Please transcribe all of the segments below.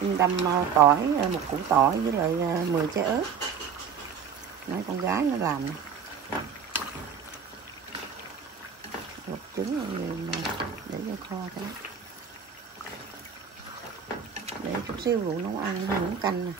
đâm ờ, tỏi ờ, một củ tỏi với lại ờ, 10 trái ớt. Nói con gái nó làm. Một luộc trứng mà để cho kho cho nó. Để chút xíu rượu nấu ăn hay nấu canh nè.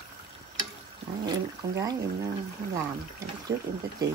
Đấy, em con gái em nó, làm. Trước em sẽ chỉ.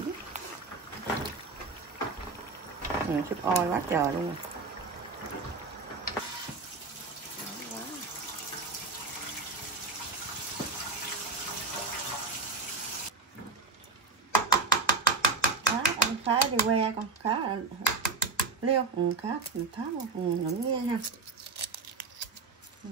Ừ, súp oi quá trời luôn. rồi. Khá đi que con khá là liêu ừ, khá khá luôn ừ, nghe ha ừ.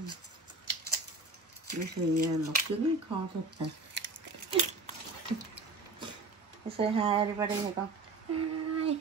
Bây thì à, luộc trứng kho thôi. À. Say hi everybody này con. Hi.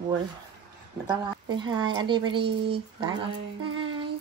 Ui Người ta nói Say hi everybody. Tại con Hi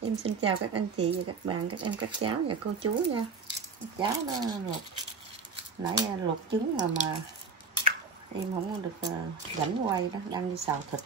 Em xin chào các anh chị và các bạn, các em, các cháu và cô chú nha. Cháu nó luộc. Nãy à, luộc trứng rồi mà Em không được ờ, rảnh quay đó, đang đi xào thịt.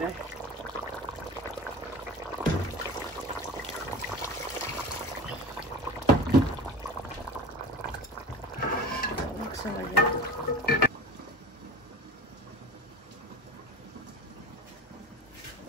Đấy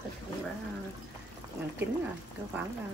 thịt cũng đã gần chín rồi à, cứ khoảng à,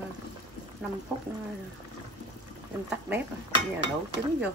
5 phút à, em tắt bếp rồi. Bây giờ đổ trứng vô.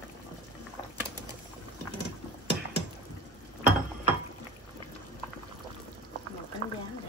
Một cánh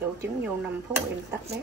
đổ trứng vô 5 phút em tắt bếp.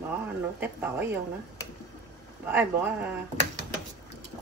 Bỏ nửa tép tỏi vô nữa. Bỏ ai bỏ à,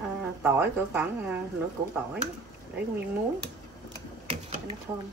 à, tỏi cỡ khoảng à, nửa củ tỏi. Để nguyên muối. Cho nó thơm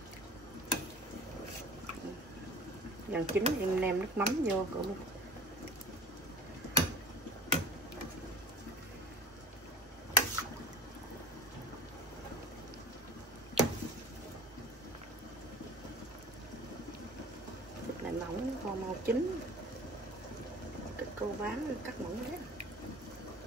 gần chín em nêm nước mắm vô cũng thịt lại mỏng con màu chín. Cái cô bán, cắt mỏng hết.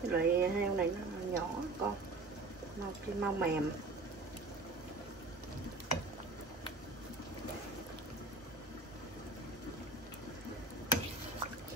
Loại heo này nó nhỏ con. Mau mau mềm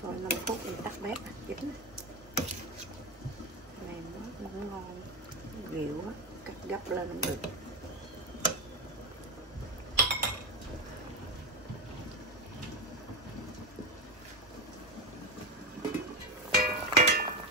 rồi mình tắt bếp chín mềm nó nó ngon. Dịu á cắt gấp lên cũng được.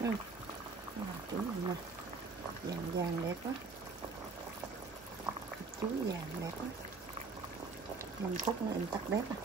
Ừ. à, trứng nè vàng vàng đẹp quá. Chuối vàng đẹp quá. 5 phút nữa em tắt bếp à.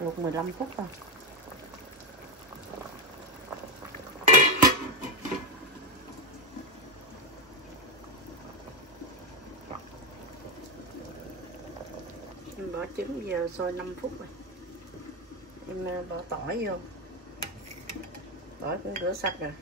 luộc 15 phút thôi em bỏ trứng giờ sôi 5 phút rồi. Em ờ, bỏ tỏi vô. Tỏi cũng rửa sạch rồi.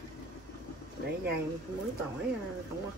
Để dày muối tỏi ờ, không có,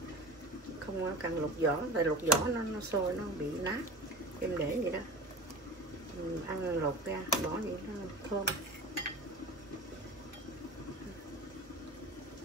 không cần lục vỏ. Tại lục vỏ nó nó sôi, nó bị nát. Em để vậy đó. Mình ăn lục ra, bỏ vậy nó thơm.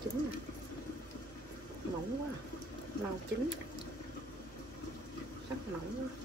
Chín à. mỏng quá mau chín. Sắc mỏng quá.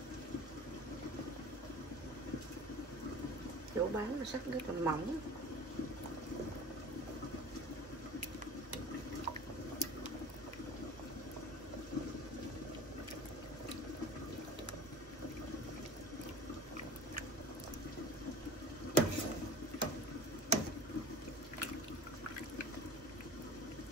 Chỗ bán nó sắc rất là mỏng.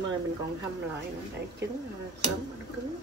Mời mình còn hâm lại nữa để trứng ờ, sớm nó cứng.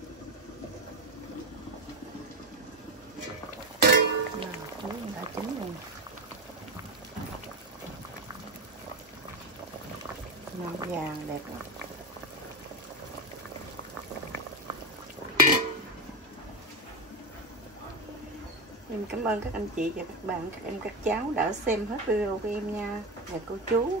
Cảm ơn các anh chị và các bạn, các em các cháu đã xem hết video của em nha. Và cô chú.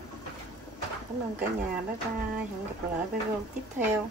Cảm ơn cả nhà. Bye bye. Hẹn gặp lại video tiếp theo.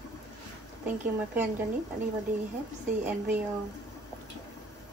Thank you my friend Janet. Anybody see and video.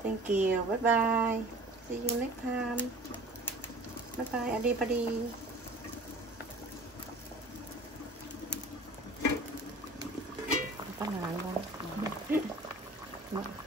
Thank you. Bye bye. See you next time. Bye bye everybody.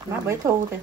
Má, bấy thu thì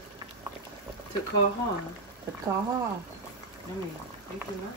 Kho ho. Nó mì, biết chưa nó?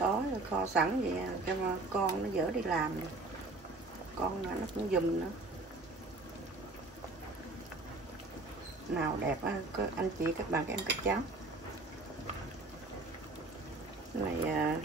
tối rồi kho sẵn vậy à, cho mà con nó dỡ đi làm nè. con nó nó cũng giùm nữa nào đẹp á anh chị các bạn các em các cháu này à,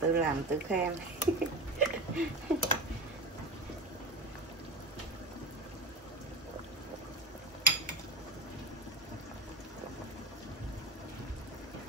tự làm tự khen bye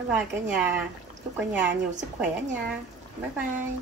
bye cả nhà. Chúc cả nhà nhiều sức khỏe nha. Bye bye.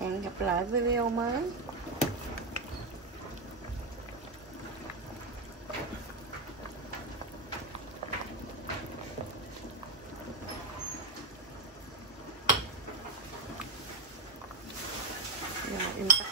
Hẹn gặp lại video mới.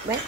Bếp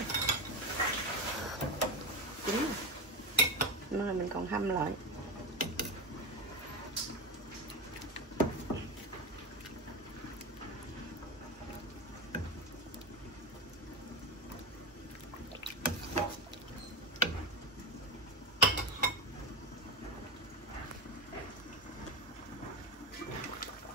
Chín. Rồi Nên là mình còn hâm lại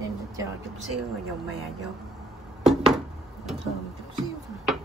em sẽ cho chút xíu rồi dầu mè vô. Thơm chút xíu thôi.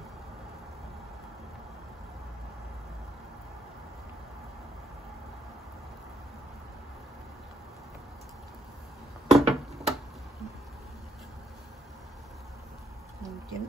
Nem chín.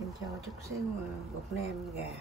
Em cho chút xíu ờ, bột nem gà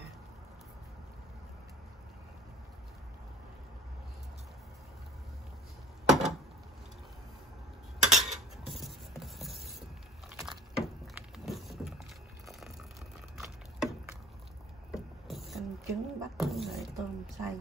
canh trứng bắt với tôm xay.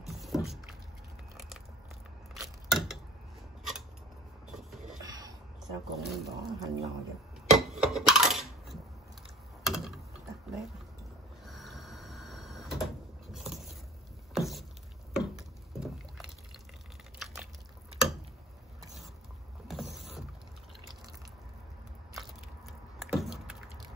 Sau cũng bỏ hành ngò vậy? Tắt bếp.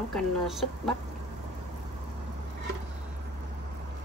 Nấu canh ờ, súp bắp.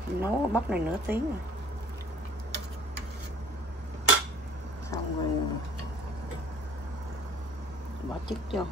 Nấu bắp này nửa tiếng rồi xong rồi ờ, bỏ chất vô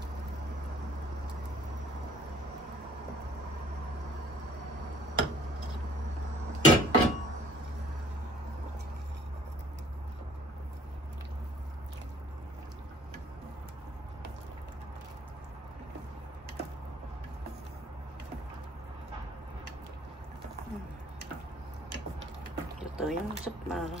cho tưới súp uh,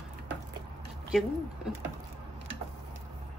trứng.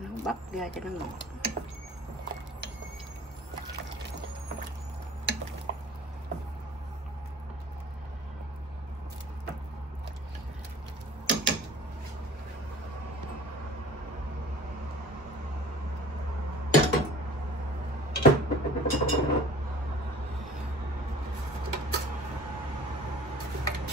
Nấu bắp ra cho nó ngọt.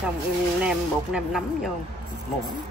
Xong nem bột nem nấm vô muỗng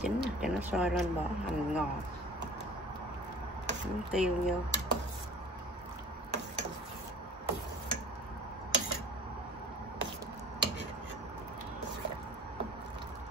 chín cho nó sôi lên bỏ hành ngò. Miếng tiêu vô.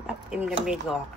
Đắp im đam mê gọt.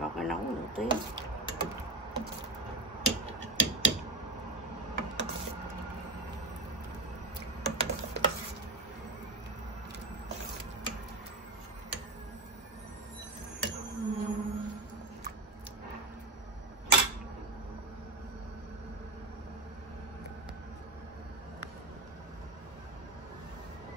Gọt rồi nấu nửa tiếng.